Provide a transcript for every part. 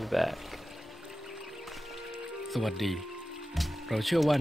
you back. สวัสดี เราเชื่อว่า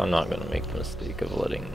I'm not gonna make the mistake of letting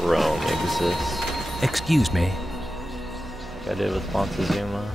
Rome exist. Excuse me. Like I did with Montezuma.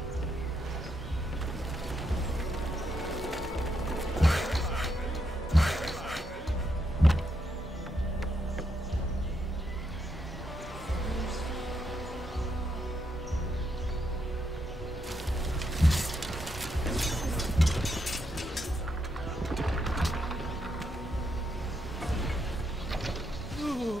Ugh.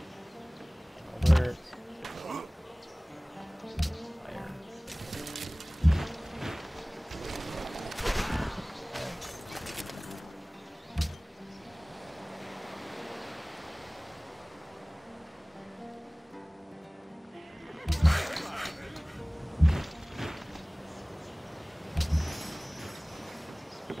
I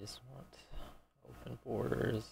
just want open borders.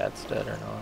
Dadstead or not.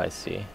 I see.